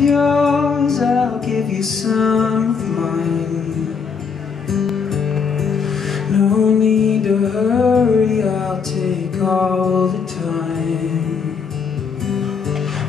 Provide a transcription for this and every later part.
yours, I'll give you some of mine. No need to hurry, I'll take all the time.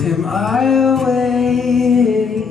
Am I awake?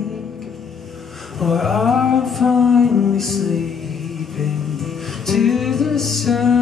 Or are I finally sleeping to the sun?